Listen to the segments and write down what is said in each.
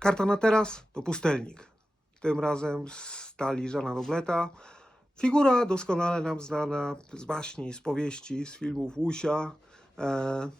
Karta na teraz to pustelnik. Tym razem z stali Żana Nobleta. Figura doskonale nam znana z baśni, z powieści, z filmów Łusia, e,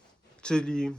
czyli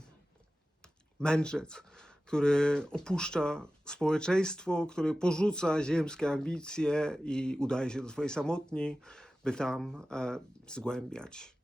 mędrzec, który opuszcza społeczeństwo, który porzuca ziemskie ambicje i udaje się do swojej samotni, by tam e, zgłębiać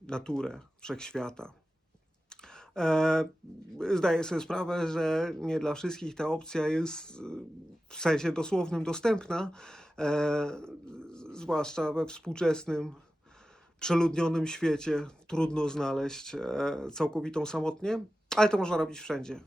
naturę wszechświata. E, zdaję sobie sprawę, że nie dla wszystkich ta opcja jest e, w sensie dosłownym dostępna, e, zwłaszcza we współczesnym, przeludnionym świecie. Trudno znaleźć całkowitą samotnię, ale to można robić wszędzie.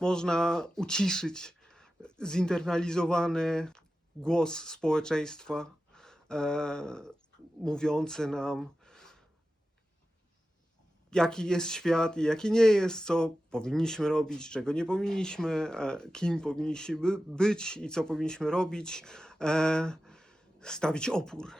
Można uciszyć zinternalizowany głos społeczeństwa, mówiący nam, jaki jest świat i jaki nie jest, co powinniśmy robić, czego nie powinniśmy, e, kim powinniśmy by- być i co powinniśmy robić, e, stawić opór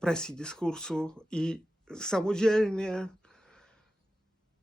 presji dyskursu i samodzielnie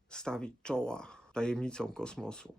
stawić czoła tajemnicom kosmosu.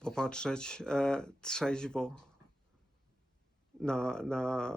Popatrzeć e, trzeźwo na, na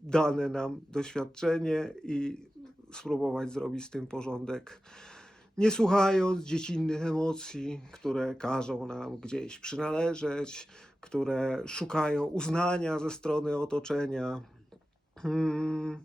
dane nam doświadczenie i spróbować zrobić z tym porządek, nie słuchając dziecinnych emocji, które każą nam gdzieś przynależeć, które szukają uznania ze strony otoczenia, hmm,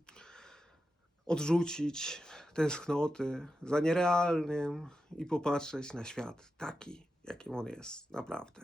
odrzucić tęsknoty za nierealnym i popatrzeć na świat taki, jakim on jest naprawdę.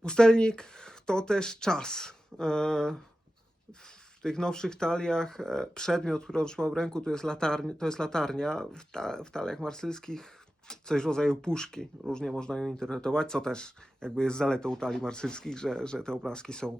Pustelnik to też czas. Tych nowszych taliach e, przedmiot, który on trzymał w ręku, to jest latarnia. To jest latarnia. W, ta, w taliach marsylskich coś w rodzaju puszki. Różnie można ją interpretować, co też jakby jest zaletą talii marsylskich, że, że te obrazki są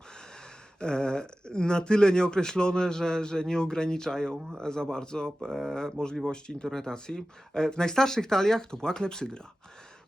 e, na tyle nieokreślone, że, że nie ograniczają za bardzo e, możliwości interpretacji. W najstarszych taliach to była klepsydra.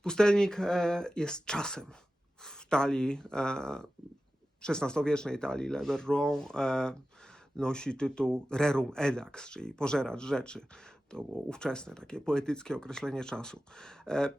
Pustelnik jest czasem w talii XVI-wiecznej talii Le nosi tytuł Rerum Edax, czyli pożeracz rzeczy. To było ówczesne takie poetyckie określenie czasu. E,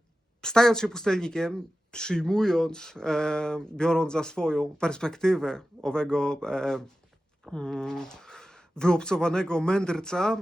stając się pustelnikiem, przyjmując, e, biorąc za swoją perspektywę owego e, mm, wyobcowanego mędrca,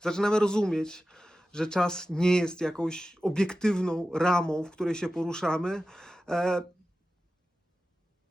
zaczynamy rozumieć, że czas nie jest jakąś obiektywną ramą, w której się poruszamy,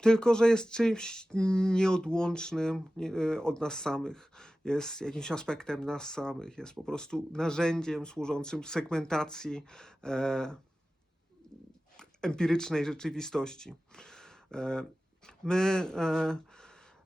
tylko że jest czymś nieodłącznym nie- e, od nas samych. Jest jakimś aspektem nas samych, jest po prostu narzędziem służącym segmentacji e, empirycznej rzeczywistości. E, my, e,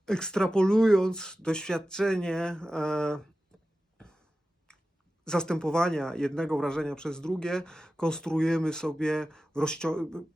ekstrapolując doświadczenie e, zastępowania jednego wrażenia przez drugie, konstruujemy sobie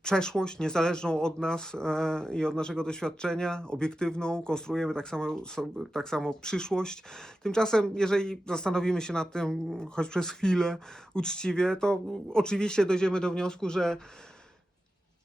przeszłość niezależną od nas e, i od naszego doświadczenia, obiektywną, konstruujemy tak samo, tak samo przyszłość. Tymczasem, jeżeli zastanowimy się nad tym choć przez chwilę uczciwie, to oczywiście dojdziemy do wniosku, że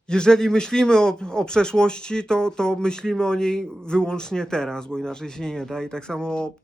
jeżeli myślimy o, o przeszłości, to, to myślimy o niej wyłącznie teraz, bo inaczej się nie da. I tak samo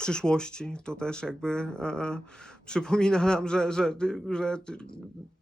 przyszłości to też jakby e, przypomina nam, że, że, że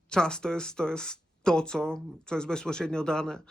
czas to jest to, jest to co, co jest bezpośrednio dane.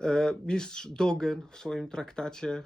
E, mistrz Dogen w swoim traktacie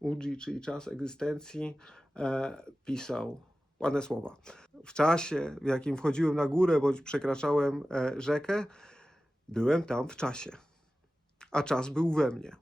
Uji, czyli czas egzystencji, e, pisał ładne słowa. W czasie, w jakim wchodziłem na górę bądź przekraczałem e, rzekę, byłem tam w czasie, a czas był we mnie.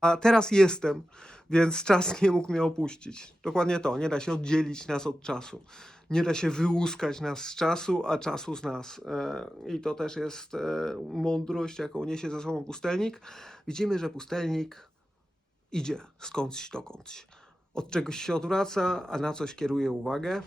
A teraz jestem, więc czas nie mógł mnie opuścić. Dokładnie to, nie da się oddzielić nas od czasu. Nie da się wyłuskać nas z czasu, a czasu z nas. E, I to też jest e, mądrość, jaką niesie ze sobą pustelnik. Widzimy, że pustelnik idzie skądś dokądś. Od czegoś się odwraca, a na coś kieruje uwagę.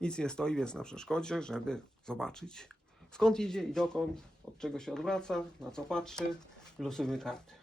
Nic nie stoi więc na przeszkodzie, żeby zobaczyć skąd idzie i dokąd, od czego się odwraca, na co patrzy. Losujmy karty.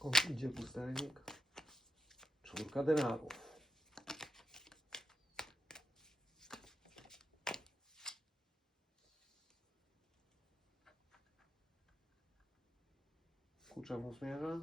Skąd idzie pustelnik? Czwórka denarów. Ku czemu zmierza?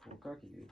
Czwórka kijów.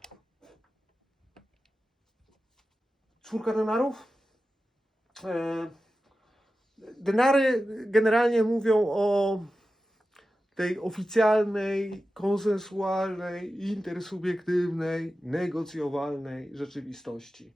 czwórka denarów. E, denary generalnie mówią o tej oficjalnej, konsensualnej, intersubiektywnej, negocjowalnej rzeczywistości.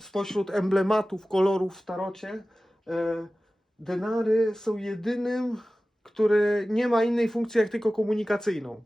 Spośród emblematów, kolorów w tarocie, e, denary są jedynym, który nie ma innej funkcji jak tylko komunikacyjną.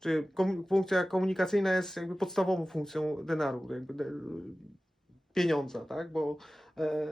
Czy kom, funkcja komunikacyjna jest jakby podstawową funkcją denaru, jakby de, pieniądza, tak? Bo e,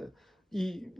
i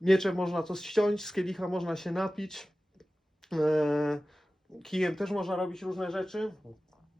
mieczem można to ściąć, z kielicha można się napić, kijem też można robić różne rzeczy.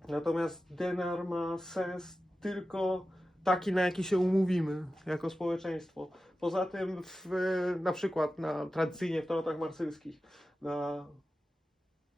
Natomiast denar ma sens tylko taki, na jaki się umówimy jako społeczeństwo. Poza tym, w, na przykład na, tradycyjnie w tarotach marsyjskich, na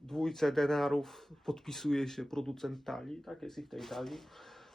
dwójce denarów podpisuje się producent talii, tak jest i w tej talii,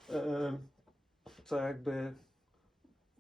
e, co jakby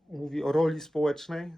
mówi o roli społecznej.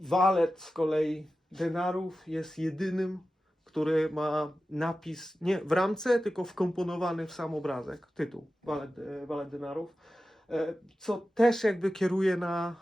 Walet z kolei denarów jest jedynym, który ma napis nie w ramce, tylko wkomponowany w sam obrazek, tytuł Walet, walet denarów, e, co też jakby kieruje na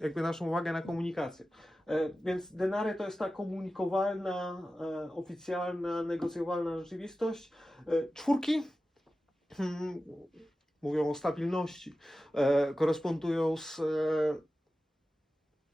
jakby naszą uwagę na komunikację. E, Więc denary to jest ta komunikowalna, e, oficjalna, negocjowalna rzeczywistość. Czwórki hmm, mówią o stabilności, korespondują z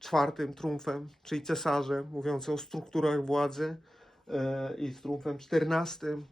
czwartym trumfem, czyli cesarzem, mówiący o strukturach władzy e, i z trumfem czternastym,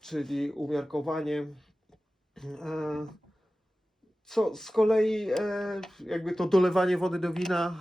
czyli umiarkowaniem. E, co z kolei e, jakby to dolewanie wody do wina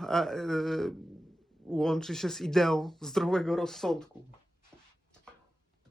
łączy się z ideą zdrowego rozsądku.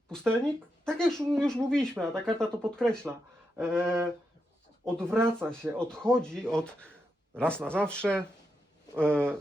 Pustelnik, tak jak już, mówiliśmy, a ta karta to podkreśla, odwraca się, odchodzi od raz na zawsze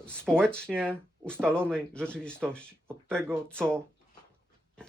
społecznie ustalonej rzeczywistości, od tego, co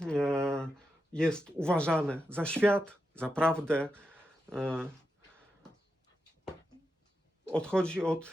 e, jest uważane za świat, za prawdę. E, odchodzi od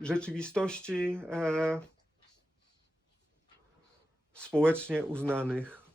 rzeczywistości e, społecznie uznanych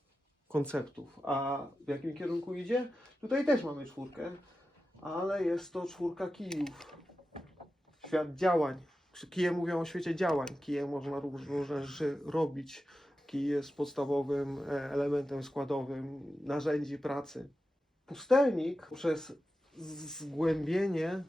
konceptów. A w jakim kierunku idzie? Tutaj też mamy czwórkę, ale jest to czwórka kijów. Świat działań. Kije mówią o świecie działań. Kije można róż- różne rzeczy robić. Kij jest podstawowym e, elementem składowym narzędzi pracy. Pustelnik przez zgłębienie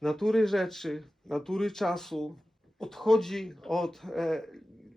natury rzeczy, natury czasu, odchodzi od e,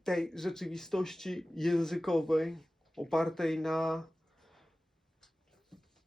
tej rzeczywistości językowej opartej na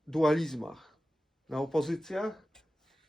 dualizmach, na opozycjach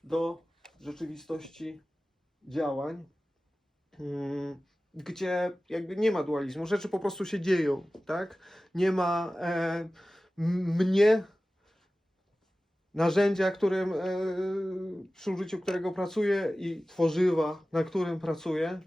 do rzeczywistości działań, mm, gdzie jakby nie ma dualizmu, rzeczy po prostu się dzieją, tak? Nie ma e, mnie narzędzia, którym, e, przy użyciu którego pracuję i tworzywa, na którym pracuję,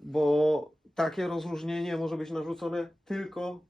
bo takie rozróżnienie może być narzucone tylko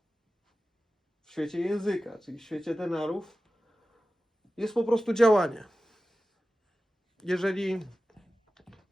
w świecie języka, czyli w świecie denarów. Jest po prostu działanie. Jeżeli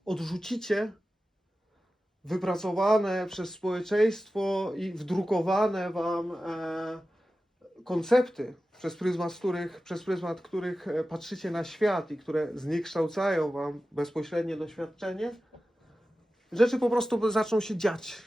odrzucicie wypracowane przez społeczeństwo i wdrukowane wam e, koncepty, przez pryzmat, których, przez pryzmat których e, patrzycie na świat i które zniekształcają wam bezpośrednie doświadczenie, rzeczy po prostu zaczną się dziać.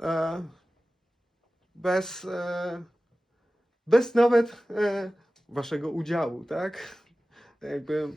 E, bez, bez nawet waszego udziału, tak? Jakby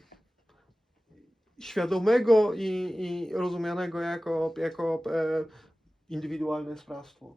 świadomego i, i rozumianego jako, jako e, indywidualne sprawstwo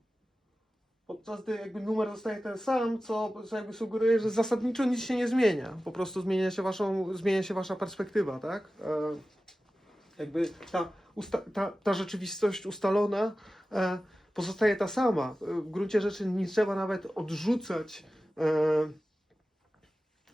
podczas gdy jakby numer zostaje ten sam, co, co jakby sugeruje, że zasadniczo nic się nie zmienia. Po prostu zmienia się, waszą, zmienia się wasza perspektywa, tak? E, jakby ta, usta, ta, ta rzeczywistość ustalona e, pozostaje ta sama. W gruncie rzeczy nie trzeba nawet odrzucać e,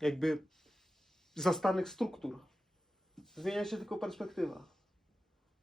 jakby zastanych struktur. Zmienia się tylko perspektywa.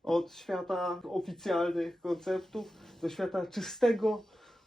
Od świata oficjalnych konceptów do świata czystego,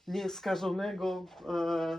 nieskażonego e,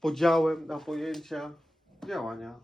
podziałem na pojęcia działania.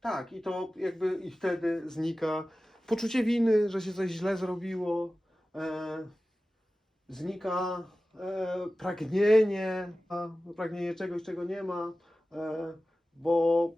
Tak, i to jakby i wtedy znika poczucie winy, że się coś źle zrobiło, e, znika e, pragnienie, a, pragnienie czegoś, czego nie ma, e, bo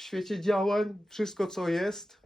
w świecie działań wszystko, co jest,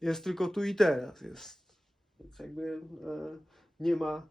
jest tylko tu i teraz. Jest, jakby e, nie ma,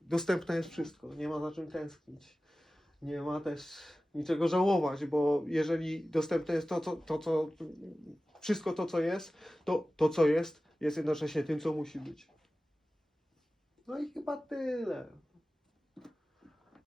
dostępne jest wszystko, nie ma za czym tęsknić. Nie ma też niczego żałować, bo jeżeli dostępne jest to, co, to, co wszystko to, co jest, to to, co jest, jest jednocześnie tym, co musi być. No i chyba tyle.